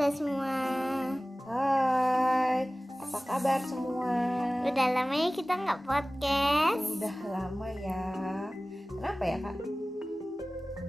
Halo semua. Hai, apa kabar semua? Udah lama ya kita nggak podcast Udah lama ya. Kenapa ya kak?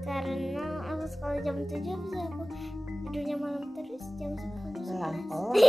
karena aku sekolah jam 7 bisa aku tidurnya malam terus jam 10 Pelan 11.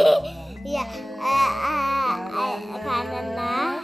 Iya, eh, eh, eh, karena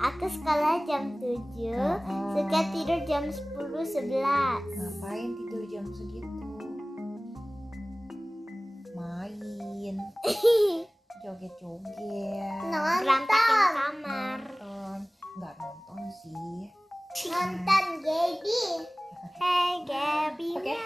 aku sekolah jam 7 Oh. suka tidur jam 10 11. Ngapain tidur jam segitu? Joget-joget, Berantakin kamar. nonton. Nggak nonton sih. Nonton Gaby. Hey Gaby. Oke.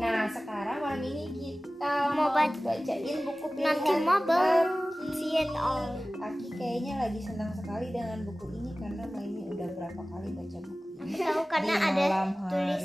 Nah sekarang malam ini kita Mau mau baca- bacain buku Nanti pilihan mobile. Aki. See it all. Aki kayaknya lagi senang sekali dengan buku ini karena Maimi udah berapa kali baca buku ini. Tahu karena ada malam hari.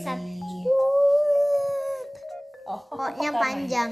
Oh, Pokoknya karena panjang.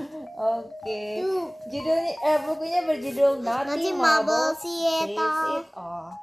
Oke. Tuh. Judulnya eh, bukunya berjudul Nanti Seattle. It All.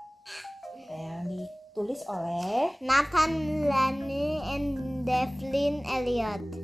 Yang ditulis oleh Nathan Lane and Devlin Elliot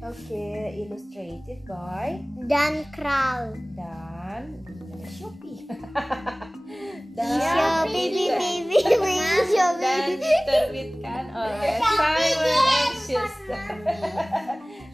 Oke, illustrated by dan Kral. dan Shopee. Shopee, dan- baby, baby, dan Shopee. diterbitkan oleh Simon and Schuster.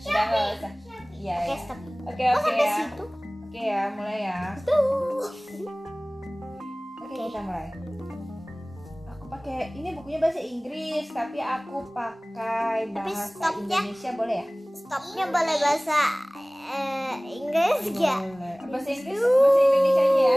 Usah. Iya. Oke, ya. stop. Oke Oh, oke sampai ya. situ. Oke ya, mulai ya. Oke kita mulai. Aku pakai ini bukunya bahasa Inggris, tapi aku pakai bahasa stopnya- Indonesia boleh ya? Stopnya boleh bahasa eh, Inggris ya? Bahasa Inggris, bahasa Indonesia aja ya.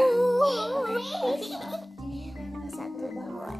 Satu, dua,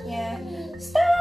tiga. Stop.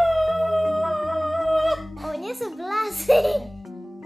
Oh-nya sebelas.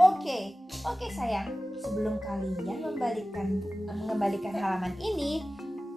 Oke, oke sayang. Sebelum kalian membalikkan mengembalikan halaman ini,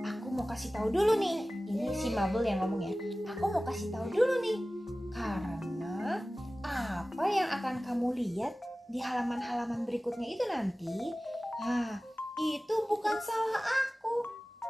aku mau kasih tahu dulu nih. Ini si Mabel yang ngomong ya. Aku mau kasih tahu dulu nih, karena yang akan kamu lihat di halaman-halaman berikutnya itu nanti, nah itu bukan salah aku.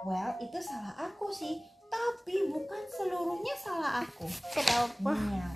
Well, itu salah aku sih, tapi bukan seluruhnya salah aku. Kenapa? Iya.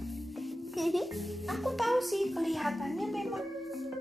Aku tahu sih kelihatannya memang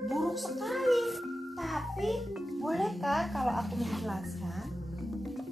buruk sekali. Tapi bolehkah kalau aku menjelaskan?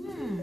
Hmm,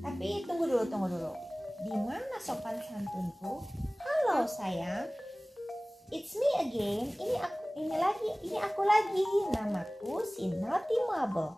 tapi tunggu dulu, tunggu dulu. Di mana sopan santunku? Halo sayang. It's me again. Ini aku, ini lagi, ini aku lagi. Namaku si Naughty Marble.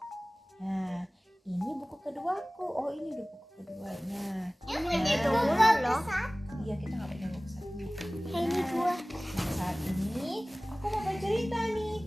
Nah, ini buku keduaku. Oh, ini udah buku keduanya. Ini Nah, dua loh. Iya, kita nggak punya buku satu. Hey, ini dua. Nah, saat ini aku mau bercerita nih.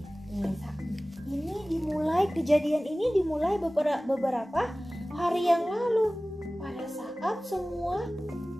Sa- ini dimulai kejadian ini dimulai beberapa beberapa hari yang lalu. Pada saat semua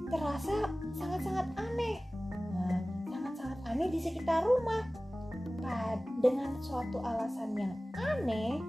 terasa sangat-sangat aneh. Nah, aneh di sekitar rumah. Dengan suatu alasan yang aneh,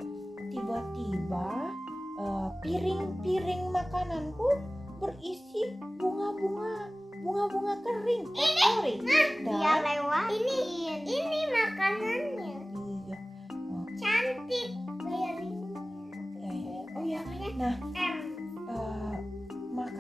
tiba-tiba eh, piring-piring makananku berisi bunga-bunga bunga-bunga kering potpourri Dia dan lewat. Ini ini makanannya. iya Cantik. Eh, oh ya nah M.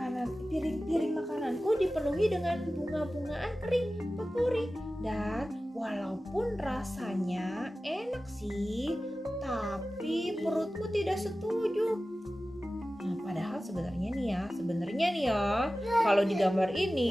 makanan piring-piring makananku dipenuhi dengan bunga-bungaan kering potpourri dan walaupun rasanya enak sih tapi perutku tidak setuju. Nah, padahal sebenarnya nih ya sebenarnya nih ya kalau di gambar ini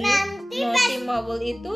Nanti Marble itu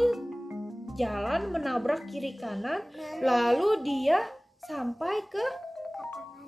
jalan menabrak kiri kanan lalu dia sampai ke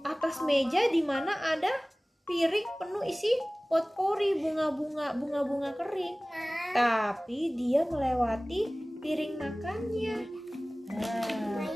atas meja di mana ada piring penuh isi potpourri bunga-bunga bunga-bunga kering. Tapi dia melewati piring makannya. Nah ya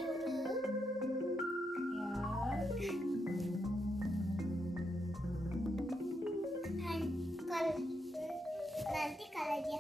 nanti kalau dia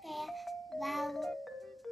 kayak bau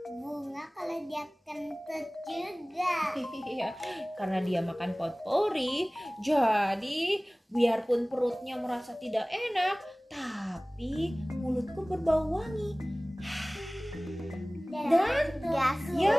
bunga kalau dia kentut juga. Iya, karena dia makan potpourri, jadi biarpun perutnya merasa tidak enak, tapi mulutku berbau wangi. Dan gas ya,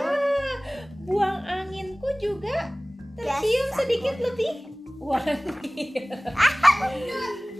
buang anginku juga tercium sedikit lebih wangi.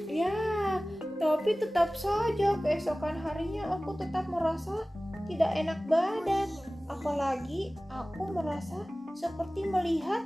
ya, tapi tetap saja keesokan harinya aku tetap merasa tidak enak badan. apalagi aku merasa seperti melihat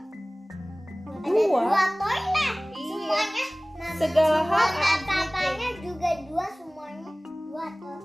Ada dua. dua toilet. Iya. Semuanya mama, Segala hal papanya juga dua semuanya dua toh.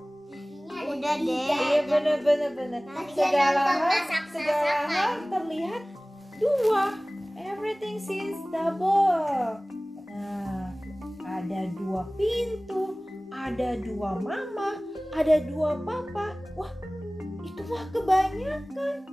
Udah deh. Iya benar benar benar. Segala hal segala hal terlihat dua. Everything seems double. Nah, ada dua pintu, ada dua mama, ada dua papa. Wah, itu mah kebanyakan.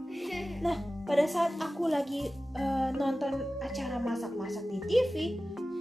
Nah, pada saat aku lagi eh, nonton acara masak-masak di TV,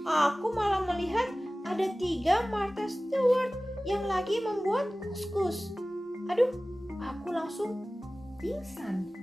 aku malah melihat ada tiga Martha Stewart yang lagi membuat kuskus. Aduh, aku langsung pingsan.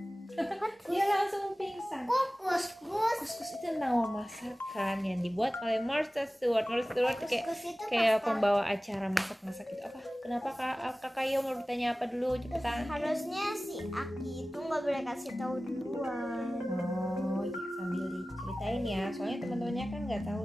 Dia langsung pingsan. Kukus, kus. Kuskus itu nama masakan yang dibuat oleh Martha Stewart. Martha Stewart kayak Kus kayak pembawa acara masak-masak itu apa? Kenapa kak kakak Yo mau bertanya apa dulu cepetan? Harusnya si Aki itu nggak boleh kasih tahu duluan. Oh ya sambil diceritain ya, soalnya teman-temannya kan nggak tahu.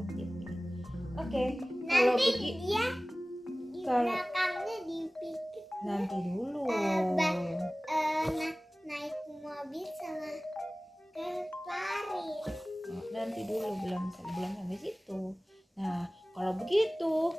Oke, kalau Nanti begi dia di Kalau- belakangnya dipikir nanti dulu. Eh, ke Paris. Nanti dulu belum belum sampai situ. Nah, kalau begitu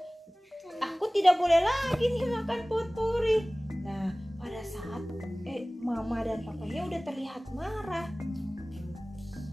aku tidak boleh lagi nih makan potpuri. Nah, pada saat eh mama dan papanya udah terlihat marah.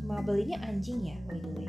Mabel ini anjing ya, by the way.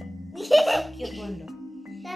Cute one dong.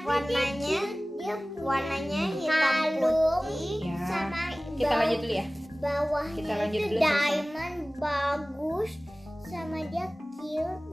Warnanya dia warnanya hitam putih. Ya. sama Kita lanjut dulu ya. bawahnya Kita lanjut itu dulu, diamond bagus sama dia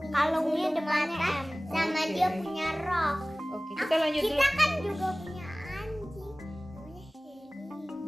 Kalungnya depannya M. sama Oke. dia punya rok Oke, kita lanjut dulu. kita kan juga punya anjing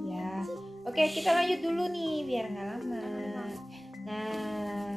Ya. Oke, kita lanjut dulu nih biar nggak lama. Nah,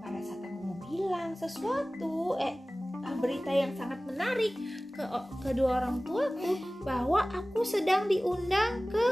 pada saat aku mau bilang sesuatu, eh ah, berita yang sangat menarik ke kedua orang tuaku bahwa aku sedang diundang ke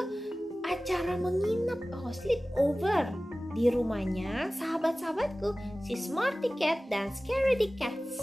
acara menginap oh sleep over di rumahnya sahabat-sahabatku si Smarty Cat dan Scaredy Cats.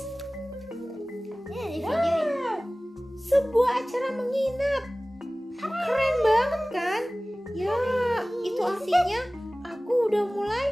ini di video sebuah acara menginap. Keren banget kan? Ya, itu artinya aku udah mulai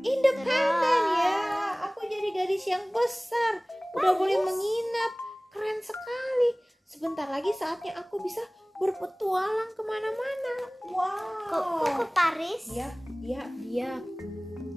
independen ya. Aku jadi gadis yang besar, udah boleh menginap. Keren sekali. Sebentar lagi saatnya aku bisa berpetualang ke mana-mana. Wow. Kok, kok ke Paris? Dia, dia, dia,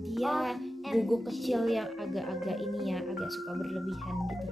dia gugu kecil yang agak-agak ini ya, agak suka berlebihan gitu.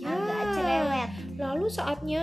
Ya, Agak cerewet. Lalu saatnya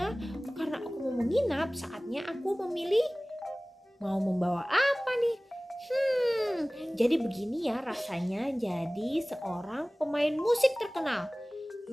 karena aku mau menginap, saatnya aku memilih mau membawa apa nih? Hmm, jadi begini ya rasanya jadi seorang pemain musik terkenal.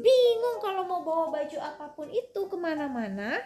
Bingung kalau mau bawa baju apa pun itu ke mana-mana.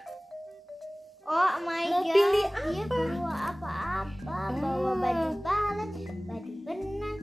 Oh my Mau god. pilih Dia bawa apa-apa, bawa Ah. baju balet, baju benang,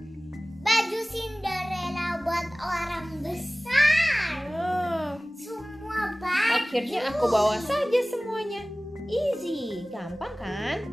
baju Cinderella buat orang besar Ah, semua baju akhirnya aku bawa saja semuanya. Easy, gampang kan?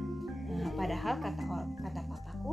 Nah, padahal kata kata papaku,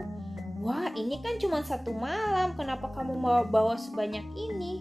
wah ini kan cuma satu malam, kenapa kamu mau bawa sebanyak ini?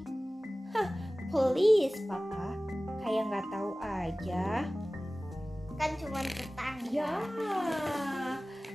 Hah, please papa, kayak nggak tahu aja. Kan cuma tetangga. Ya,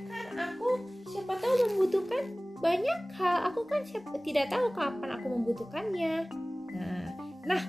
kan aku siapa tahu membutuhkan banyak hal. Aku kan siapa tidak tahu kapan aku membutuhkannya. Nah, nah,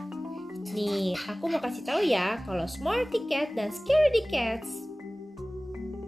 nih aku mau kasih tahu ya kalau Smarty Cat dan Scaredy Cats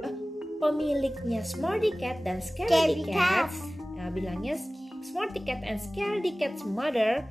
eh, pemiliknya Smarty Cat dan Scaredy Cats, nah bilangnya Smarty Cat and Scaredy Cat's mother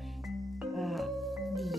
eh,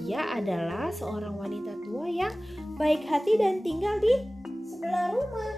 dia adalah seorang wanita tua yang baik hati dan tinggal di sebelah rumah.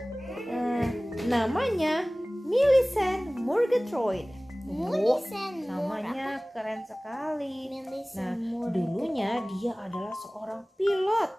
Nah, namanya Millicent Murgatroyd. Oh, Millicent namanya keren sekali. Millicent Nah, dulunya dia adalah seorang pilot.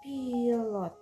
Pilot.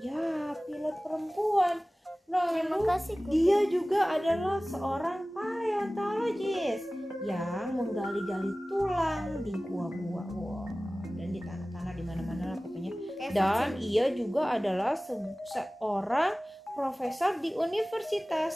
Ya, pilot perempuan. Terima Lalu kasih. Dia juga adalah seorang paleontologis yang menggali-gali tulang di gua-gua Wah, dan di tanah-tanah di mana-mana lah pokoknya. Kayak Dan ia juga adalah se- seorang profesor di universitas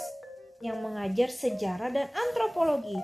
yang mengajar sejarah dan antropologi.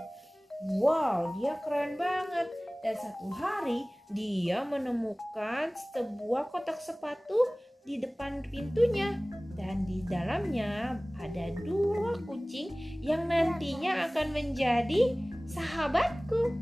Wow, dia keren banget. Dan satu hari dia menemukan sebuah kotak sepatu di depan pintunya dan di dalamnya ada dua kucing yang nantinya akan menjadi sahabatku.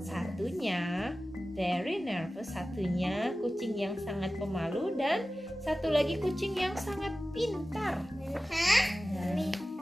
Satunya very nervous, satunya kucing yang sangat pemalu dan satu lagi kucing yang sangat pintar. Nah,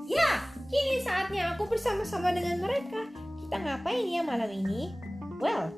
ya, kini saatnya aku bersama-sama dengan mereka. Kita ngapain ya malam ini? Well,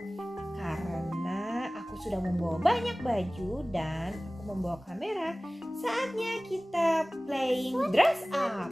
karena aku sudah membawa banyak baju dan aku membawa kamera, saatnya kita playing dress up.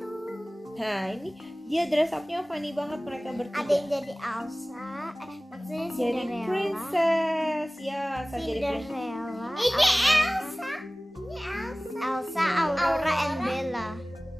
Nah, ini dia dress upnya funny banget mereka bertiga. Ada yang jadi Elsa, eh, maksudnya jadi Cinderella. princess ya saya jadi princess Cinderella. Ini Elsa. Ini Elsa. Elsa, Aurora, and Bella.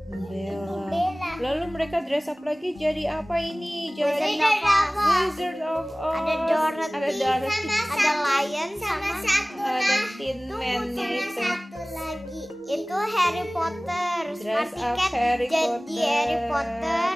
Bella Bella. lalu mereka dress up lagi jadi apa ini jadi Wizard of Oz. Wizard of Oz Ada Dorothy, ada Dorothy Ada Lion Sama sama satu ada. Tin sama itu satu lagi. itu Harry Potter. dress Smarty up Cat Harry jadi Potter Harry Potter,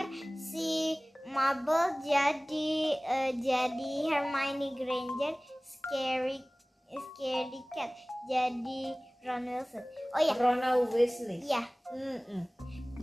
Marble jadi eh, jadi Hermione Granger, Scary Scary Cat jadi Ron Wilson. Oh ya, Ronald Weasley iya. Mm-mm.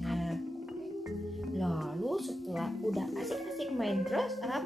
Nah, lalu setelah udah asik-asik main dress up,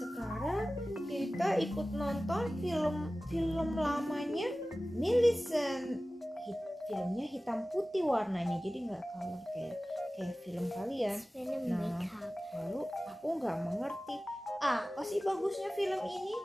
sekarang kita ikut nonton film film lamanya Millicent. Hit- filmnya hitam putih warnanya, jadi nggak color kayak kayak film kalian. Film Nah. makeup. Lalu aku nggak mengerti apa sih bagusnya film ini?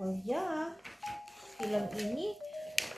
Oh ya, film ini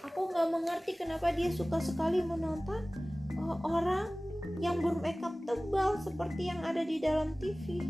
aku nggak mengerti kenapa dia suka sekali menonton uh, orang yang bermakeup tebal seperti yang ada di dalam TV.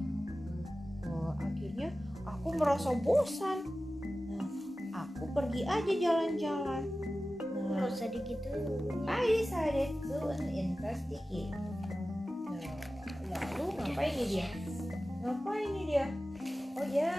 Oh, akhirnya aku merasa bosan. Nah, aku pergi aja jalan-jalan. Nggak usah digituin. I decided to investigate. Nah, lalu ngapain nih dia? Ngapain nih dia? Oh ya,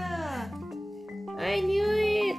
I knew it.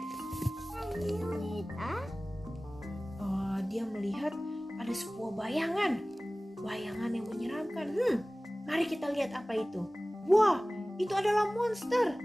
Ah, Oh, dia melihat ada sebuah bayangan, bayangan yang menyeramkan. Hmm, mari kita lihat apa itu. Wah, itu adalah monster,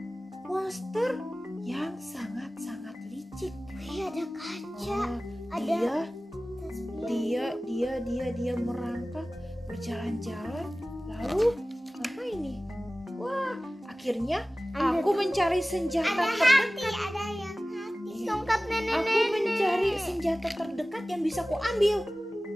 monster yang sangat-sangat licik. iya ada kaca, Oh, ada dia tasbih. dia dia dia dia merangkak berjalan-jalan. Lalu apa ini? Wah akhirnya Ada- aku mencari senjata Ada terdekat. hati, ada yang hati. Tongkat aku nenek-nenek. mencari senjata terdekat yang bisa ku ambil.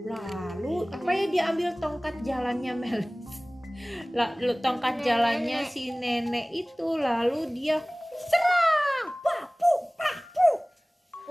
Lalu apa ya dia ambil tongkat jalannya Melis lalu tongkat Nenek. jalannya si nenek itu lalu dia serang. Papu papu.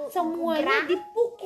Semuanya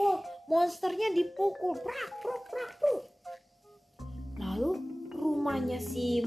dipukul. Monsternya dipukul. Prak prak prak prak. lalu rumahnya si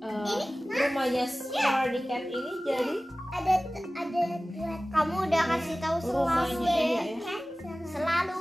uh, rumahnya Smarty Cat ini jadi Ada ada dua Kamu udah kasih tahu selalu. rumahnya iya. Ya Selalu.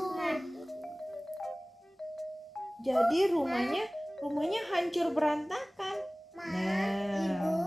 jadi rumahnya rumahnya hancur berantakan. Ma, ibu, nah kok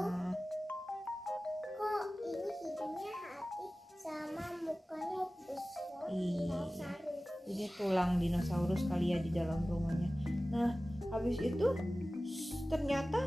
tulang dinosaurus kali ya di dalam rumahnya. Nah habis itu ternyata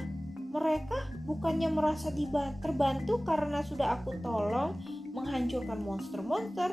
mereka bukannya merasa terbantu karena sudah aku tolong menghancurkan monster-monster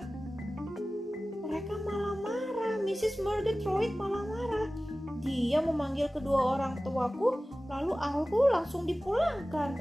mereka malah marah. Mrs. Murgatroyd malah marah. Dia memanggil kedua orang tuaku lalu aku langsung dipulangkan.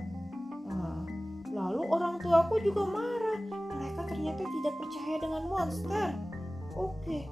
Nah, lalu orang tuaku juga marah. Mereka ternyata tidak percaya dengan monster. Oke,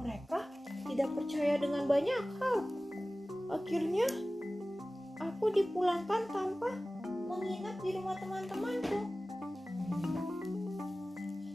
mereka tidak percaya dengan banyak hal. Akhirnya, aku dipulangkan tanpa menginap di rumah teman-temanku.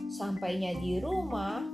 Sampainya di rumah,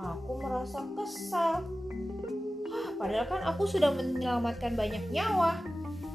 aku merasa kesal. Hah, padahal kan aku sudah menyelamatkan banyak nyawa.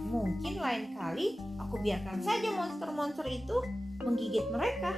Mungkin lain kali aku biarkan saja monster-monster itu menggigit mereka.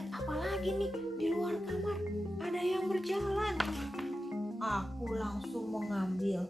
Aku melihat apa lagi nih di luar kamar. Ada yang berjalan. Aku langsung mengambil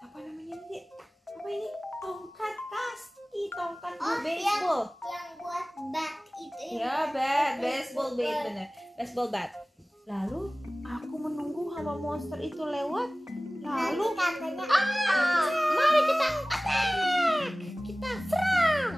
apa namanya ini? Apa ini? Tongkat kasti, tongkat Oh, baseball. Yang buat bat itu. Ya, bat, baseball bat bener. Baseball bat. Lalu aku menunggu hama monster itu lewat. Lalu katanya Ah, mari kita attack. Kita serang.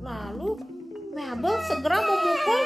Lalu Mabel segera memukul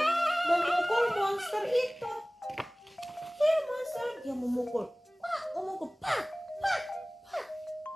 memukul monster itu. Ya, monster yang memukul. Pak, memukul. Pak, pak, pak.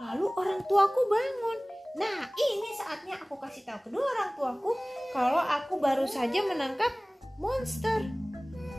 Lalu orang tuaku bangun. Nah, ini saatnya aku kasih tahu kedua orang tuaku kalau aku baru saja menangkap monster.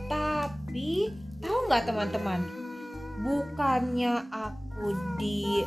Tapi tahu nggak teman-teman? Bukannya aku di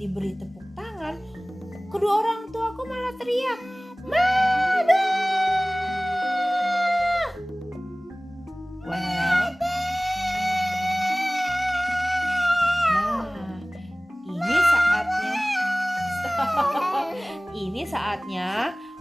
diberi tepuk tangan, kedua orang tuaku malah teriak, "Mama!"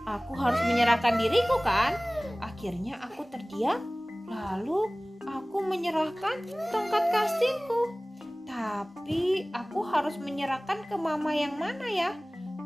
Aku harus menyerahkan diriku kan? Akhirnya aku terdiam, lalu aku menyerahkan tongkat kastingku. Tapi aku harus menyerahkan ke mama yang mana ya?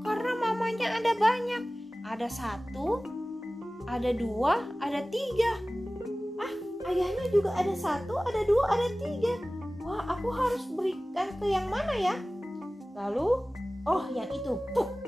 Karena mamanya ada banyak. Ada satu, ada dua, ada tiga. Ah, ayahnya juga ada satu, ada dua, ada tiga. Wah, aku harus berikan ke yang mana ya? Lalu, oh yang itu, Puh.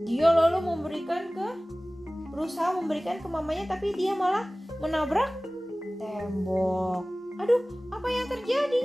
Dia lalu memberikan ke, berusaha memberikan ke mamanya, tapi dia malah menabrak tembok. Aduh, apa yang terjadi?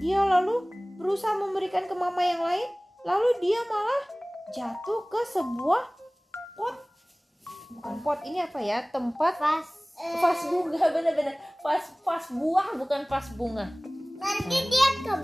Dia lalu berusaha memberikan ke mama yang lain, lalu dia malah jatuh ke sebuah pot. Bukan pot, ini apa ya? Tempat Pas vas bunga bener-bener vas vas buah bukan vas bunga Nanti dia ke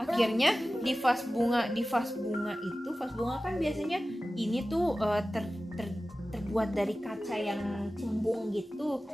akhirnya di vas bunga di vas bunga itu vas bunga kan biasanya ini tuh eh, ter, ter- terbuat dari kaca yang cembung gitu.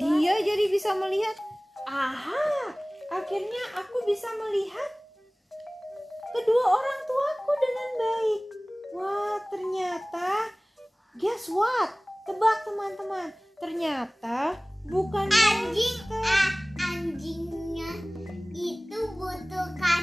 Dia jadi bisa melihat. Aha! Akhirnya aku bisa melihat kedua orang tuaku dengan baik. Wah ternyata guess what? Tebak teman-teman. Ternyata bukan anjing monster.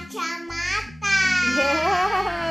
Kacamata. Ya,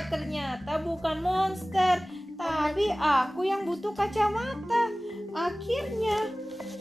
ternyata bukan monster, tapi aku yang butuh kacamata. Akhirnya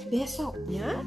besoknya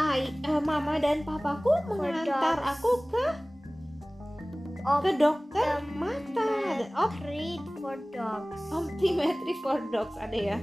Ai, eh, mama dan papaku mengantar aku ke Op- ke dokter mata. Op, Treat for dogs. optometry for dogs ada ya.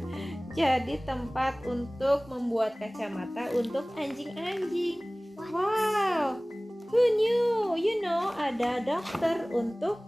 Jadi tempat untuk membuat kacamata untuk anjing-anjing. Wow, who knew? You know, ada dokter untuk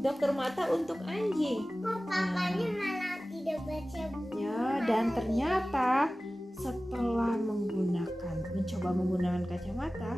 dokter mata untuk anjing. Kok papanya malah tidak baca buku? Ya, dan ternyata setelah menggunakan mencoba menggunakan kacamata,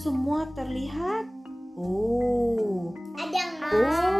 semua terlihat oh, Ada monster.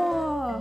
oh.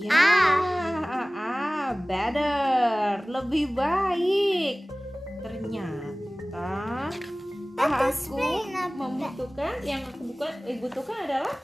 Ya, ah, ah, better, lebih baik. Ternyata aku membutuhkan yang aku bukan eh, butuhkan adalah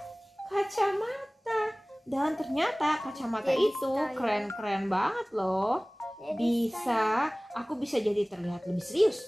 kacamata. Dan ternyata kacamata Jadi itu keren-keren banget loh. Bisa aku bisa jadi terlihat lebih serius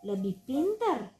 lebih pintar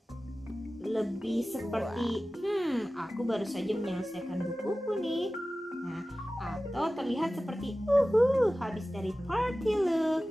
lebih seperti hmm aku baru saja menyelesaikan bukuku nih. Nah atau terlihat seperti uhu habis dari party look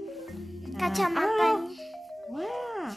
Nah, Kacamatanya. oh, wah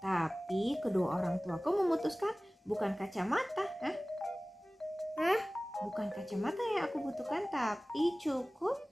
tapi kedua orang tuaku memutuskan bukan kacamata Hah? Hah? bukan kacamata yang aku butuhkan tapi cukup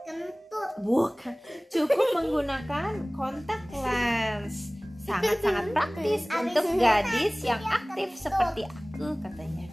Kentut. Bukan, cukup menggunakan kontak lens. Sangat-sangat praktis untuk gadis yang aktif seperti aku katanya.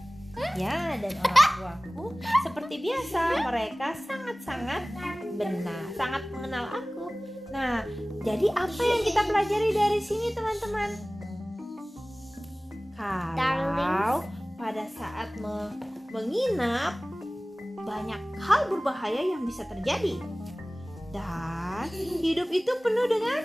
Ya, dan orang tuaku seperti biasa, mereka sangat-sangat benar, sangat mengenal aku. Nah, jadi apa yang kita pelajari dari sini, teman-teman? Kalau pada saat me- menginap banyak hal berbahaya yang bisa terjadi. Dan hidup itu penuh dengan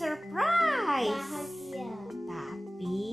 surprise. Bahagia. Tapi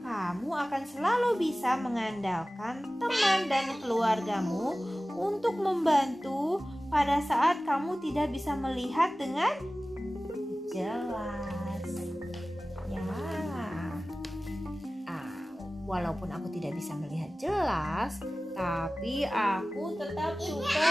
kamu akan selalu bisa mengandalkan teman dan keluargamu untuk membantu pada saat kamu tidak bisa melihat dengan jelas. Ya. Ah, walaupun aku tidak bisa melihat jelas, tapi aku tetap Ini suka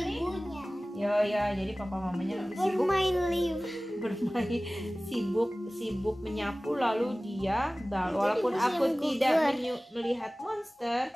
nih? ibunya. Ya ya, jadi papa mamanya lebih sibuk Bermain live. bermain sibuk sibuk menyapu lalu dia walaupun aku tidak menyu- melihat monster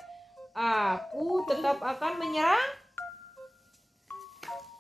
aku tetap akan menyerang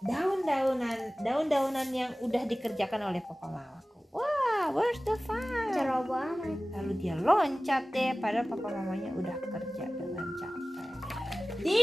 daun-daunan daun-daunan yang udah dikerjakan oleh papa mamaku wow where's the fun Cerah banget. lalu dia loncat deh padahal papa mamanya udah kerja dengan capek di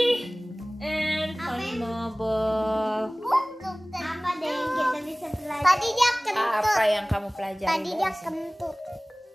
and Untuk Apa deh yang kita bisa belajar? Tadi dia kentut. apa yang kamu pelajari Tadi dia kentut.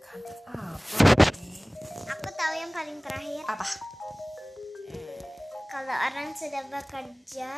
Kantut apa nih? Aku tahu yang paling terakhir. apa Kalau orang sudah bekerja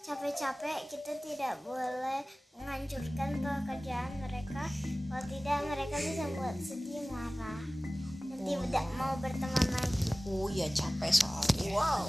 capek-capek, kita tidak boleh menghancurkan pekerjaan mereka. Kalau tidak, mereka bisa buat sedih marah. Nanti tidak mau berteman lagi. oh ya capek soalnya. Wow.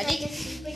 Adik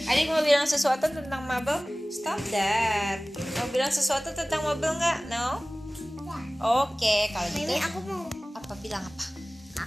adik mau bilang sesuatu tentang mabel? Stop that. Mau bilang sesuatu tentang mabel nggak? No? Oke kalau gitu. aku mau apa bilang apa?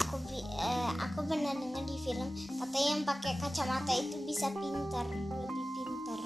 Aku bi- eh, aku pernah dengar di film katanya yang pakai kacamata itu bisa pintar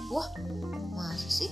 Wah, masa sih?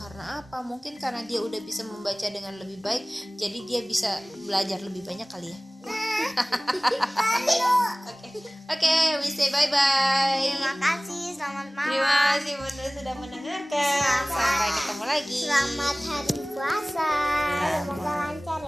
Karena apa? Mungkin karena dia udah bisa membaca dengan lebih baik, jadi dia bisa belajar lebih banyak kali ya. Oke, oke, we say bye bye. terima kasih selamat malam Terima kasih Bunda sudah mendengarkan. Selamat. Sampai ketemu lagi. selamat hari puasa semoga lancar